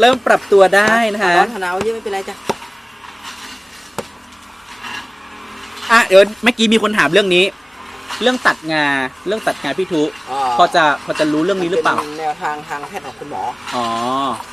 เริ่มปรับตัวได้นะคะร้อนหนาวเยอะไม่เป็นไรจ้ะอะเดี๋ยวเมื่อกี้มีคนถามเรื่องนี้ เรื่องตัดงาเรื่องตัดงาพี่ทุพอจะพอจะรู้เรื่องนี้หรือเปล่านแนวทางทางแพทย์ของคุณหมออ๋อ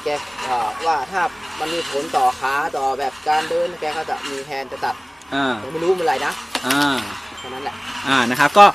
แกเอ่อว่าถ้ามันมีผลต่อขาต่อแบบการเดินแกก็จะมีแทนจะตัดอ่าแต่ไม่รู้เมื่อไหร่นะอ่าแค่นั้นแหละอ่านะคะก็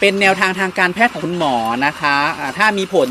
เป็นแนวทางทางการแพทย์ของคุณหมอนะคะอ่าถ้ามีผล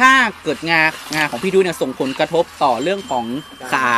ถ้าเกิดงางาของพี่ทุเนี่ยส่งผลกระทบต่อเรื่องของขา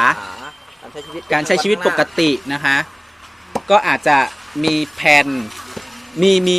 การใช้ชีวิตการใช้ชีวิตปกตินะคะ ก็อาจจะมีแผนมีมี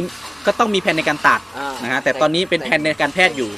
ก็ต้องมีแผนในการตัดอ่านะฮะแต่ตอนนี้เป็นแผนในการแพทย์อยู่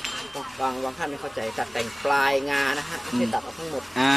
บางบางท่านไม่เข้าใจตัดแต่งปลายงานะฮะไม่ใช่ตัดเอาทั้งหมดอ่า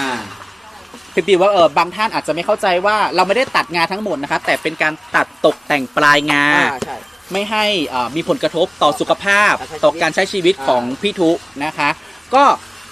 พี่ปีว่าเออบางท่านอาจจะไม่เข้าใจว่าเราไม่ได้ตัดงาทั้งหมดนะคะแต่เป็นการตัดตกแต่งปลายงา อ่าใช่ ไม่ให้อ่ามีผลกระทบต่อสุขภาพการใช้ชีวิตต่อการใช้ชีวิตของพี่ทุนะคะ ก็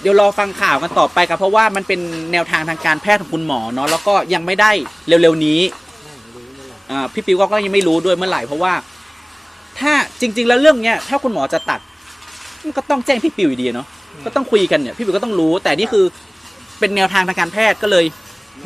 เดี๋ยวรอฟังข่าวกันต่อไปครับเพราะว่ามันเป็นแนวทางทางการแพทย์ของคุณหมอเนาะแล้วก็ยังไม่ได้เร็วๆนี้ไม่รู้เมื่อไหร่อ่าพี่ปิวก็ยังไม่รู้ด้วยเมื่อไหร่เพราะว่า ถ้าจริง ๆ แล้วเรื่องเนี้ยถ้าคุณหมอจะตัดมันก็ต้องแจ้งพี่ปิวอยู่ดีเนาะก็ต้องคุยกันเนี่ยพี่ปิวก็ต้องรู้ แต่นี่คือเป็นแนวทางทางการแพทย์ก็เลย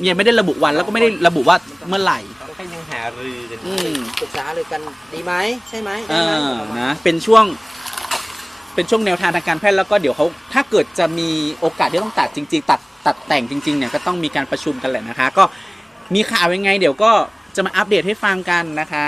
ยังไม่ได้ระบุวันแล้วก็ไม่ได้ระบุว่าเมื่อไหร่ก็แค่ยังหารือกันอืมปรึกษาเลยกันดีไหมใช่ไหมเอได้ไหมอประมาณนะ เป็นช่วง เป็นช่วงแนวทางทางการแพทย์แล้วก็เดี๋ยวเขาถ้าเกิดจะมีโอกาสที่ต้องตัดจริง ๆ ตัดตัดแต่งจริงๆเนี่ยก็ต้องมีการประชุมกันแหละนะคะ ก็มีข่าวยังไง เดี๋ยวก็จะมาอัปเดตให้ฟังกันนะคะ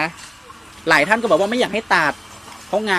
หลายท่านก็บอกว่าไม่อยากให้ตัดเพราะงา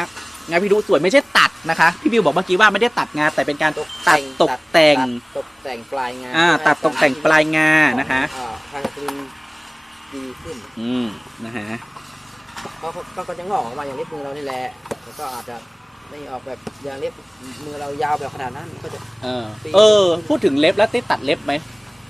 งานพี่ดูสวยไม่ใช่ตัดนะคะ พี่บิวบอกเมื่อกี้ว่าไม่ได้ตัดงาแต่เป็นการตกตัดตกแต่งตกแต่งปลายงาอ่าตัดตกแต่งปลายงานะคะอ่าทางกรีนดีขึ้นอืมนะฮะก็ก็ก็จะงอกออกมาอย่างเล็บมือเรานี่แหละแล้วก็อาจจะไม่ออกแบบอย่างเล็บมือเรายาวแบบขนาดนั้นก็จะเออเออ พูดถึงเล็บแล้วได้ตัดเล็บไหม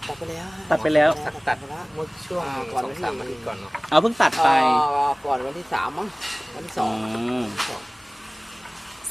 ตัดไปแล้วตัดไปแล้วตัดตัดไปแล้วเมื่อช่วงอ่าสองสามอาทิตย์ก่อนเนาะเอาเพิ่งตัดไปเอ่อก่อนวันที่สามมั้งวันที่สองม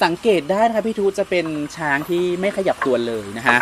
สังเกตได้นะคะพี่ทูจะเป็นช้างที่ไม่ขยับตัวเลยนะคะ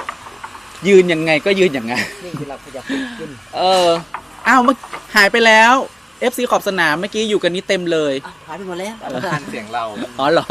ยืนยังไงก็ยืนอย่างนั้นนี่คือเราขยับขึ้นเอออ้าวเมื่อหายไปแล้ว FC ขอบสนามเมื่อกี้อยู่กันนี้เต็มเลยอะหายไปหมดแล้วอาจารย์เสียงเราอ๋อเหรอ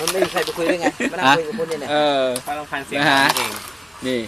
มันไม่มีใครไปคุยด้วยไงมานั่งคุยกับคนเนี่ยเนี่ยเออถ้าเราพันเสียงนะฮะเองนี่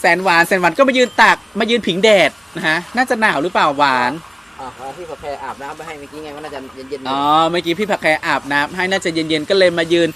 แสนหวานแสนหวานก็มายืนตากมายืนผิงแดดนะฮะน่าจะหนาวหรือเปล่าหวาน อ่าเอาที่กาแฟอาบน้ำไปให้เมื่อกี้ไงว่าน่าจะเย็นๆอ๋อเมื่อกี้พี่ผักแคร์อาบน้ำให้น่าจะเย็นๆก็เลยมายืน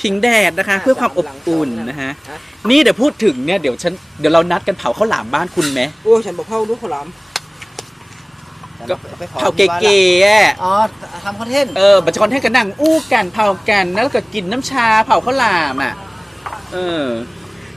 ผิงแดดนะคะ เพื่อความอบอุ่นนะฮะฮะนี่เดี๋ยวพูดถึงเนี่ยเดี๋ยวฉันเดี๋ยวเรานัดกันเผาข้าวหลามบ้านคุณไหมโอ้ยฉันบอกเข้าลูกขาวหลามก็ไปขอเผาเก๋ๆอะอ๋อทำคอนเทนต์เออบัจจคอนเทนต์กันนั่งอู้กันเผากันแล้วก็กินน้ำชาเผาข้าวหลามอะเออ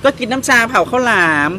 ก็กินน้ำชาเผาข้าวหลาม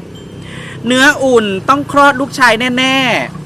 เนื้ออุ่นต้องคลอดลูกชายแน่ ๆ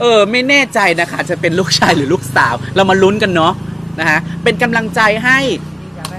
เออไม่แน่ใจนะคะจะเป็นลูกชายหรือลูกสาว เรามาลุ้นกันเนาะนะฮะเป็นกำลังใจให้ อยากได้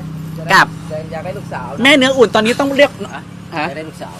กับ อยากได้ลูกสาวแม่เนื้ออุ่นตอนนี้ต้องเรียกอฮะยากได้ลูกสาว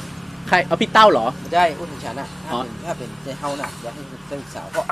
ใครเอาพี่เต้าเหรอไม่ได้พูดถึงฉันอะอ๋อถ้าเป็นถ้าเป็นในเฮาน่ะอยากให้ได้ลูกสาวเพราะ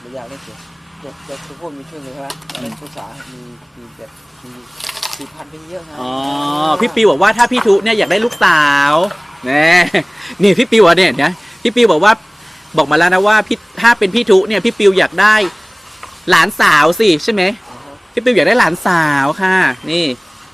ไม่อยากได้เสียเด็กเด็กทุกคนมีชื่อเลยใช่ไหมอยากได้ลูกสาวมีมีแบบมีมีพันธุ์ไปเยอะนะอ๋อพี่ปีบอกว่าถ้าพี่ทุเนี่ยอยากได้ลูกสาวแน่นี่พี่ปิวอะเนี่ยเนี่ยพี่ปิวบอกว่า บอกมาแล้วนะว่าพี่ถ้าเป็นพี่ทุเนี่ยพี่ปิวอยากได้หลานสาวสิใช่ไหมพี่ปิวอยากได้หลานสาวค่ะ นี่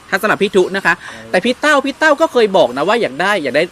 ถ้าสำหรับพี่ทุนะคะ แต่พี่เต้าพี่เต้าก็เคยบอกนะว่าอยากได้อยากได้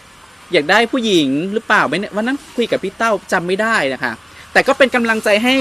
อยากได้ผู้หญิงหรือเปล่าไม่แน่วันนั้นคุยกับพี่เต้าจำไม่ได้นะคะ แต่ก็เป็นกำลังใจให้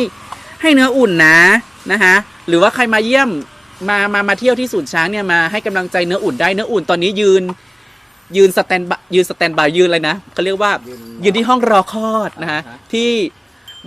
ให้เนื้ออุ่นนะนะคะหรือว่าใครมาเยี่ยมมามามาเที่ยวที่ศูนย์ช้างเนี่ยมาให้กำลังใจเนื้ออุ่นได้เนื้ออุ่นตอนนี้ยืน ยืนสแตนบายยืนสแตนบายยืนอะไรนะเขาเรียกว่ายืนที่ห้องรอคลอดนะฮะอ่าฮะ ที่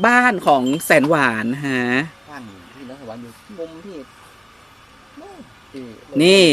บ้านของแสนหวานนะฮะ บ้านที่นักสวรรค์อยู่มุมที่ที่นี่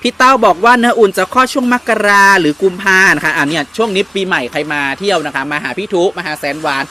พี่เต้าบอกว่าเนื้ออุ่นจะคลอดช่วงมกราหรือกุมภานะคะอ่าเนี่ยช่วงนี้ปีใหม่ใครมาเที่ยวนะคะ มาหาพี่ทุมาหาแสนหวาน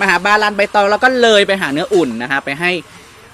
มาหาบาลานใบตองแล้วก็เลยไปหาเนื้ออุ่นนะคะ ไปให้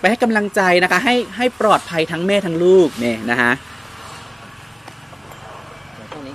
ไปให้กำลังใจนะคะ ให้ให้ปลอดภัยทั้งแม่ทั้งลูกเนี่ยนะคะพว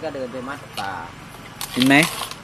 กนี้ก็เดินไปมัดป่าเห็นไหม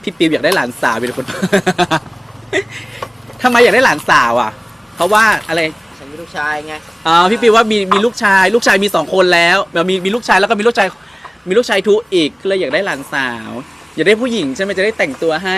พี่ปิวอยากได้หลานสาวเป็นคน ทำไมอยากได้หลานสาวอะ เพราะว่าอะไรฉันมีลูกชายไงอ๋อพี่ปิวว่ามีมีลูกชาย ลูกชายมีสองคนแล้วแบบมีมีลูกชายแล้วก็มีลูกชาย มีลูกชายทุอีกก็เลยอยากได้หลานสาว อยากได้ผู้หญิงใช่ไหมจะได้แต่งตัวให้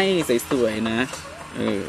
สวยๆนะเออ